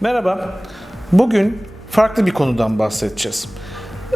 Merhaba. Bugün farklı bir konudan bahsedeceğiz.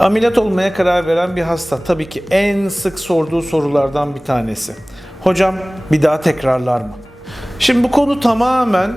Ameliyat olmaya karar veren bir hasta tabii ki en sık sorduğu sorulardan bir tanesi. Hocam bir daha tekrarlar mı? Şimdi bu konu tamamen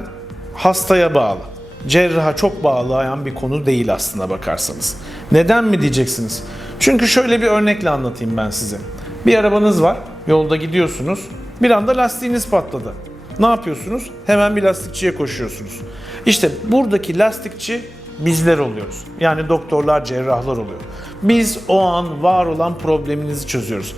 hastaya bağlı. Cerraha çok bağlayan bir konu değil aslında bakarsanız. Neden mi diyeceksiniz? Çünkü şöyle bir örnekle anlatayım ben size. Bir arabanız var, yolda gidiyorsunuz. Bir anda lastiğiniz patladı. Ne yapıyorsunuz? Hemen bir lastikçiye koşuyorsunuz. İşte buradaki lastikçi bizler oluyoruz. Yani doktorlar, cerrahlar oluyor. Biz o an var olan probleminizi çözüyoruz.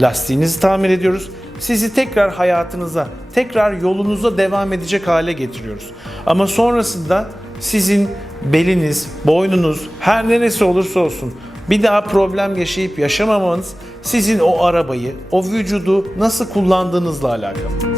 Lastiğinizi tamir ediyoruz. Sizi tekrar hayatınıza, tekrar yolunuza devam edecek hale getiriyoruz. Ama sonrasında sizin beliniz, boynunuz, her neresi olursa olsun bir daha problem yaşayıp yaşamamanız sizin o arabayı, o vücudu nasıl kullandığınızla alakalı.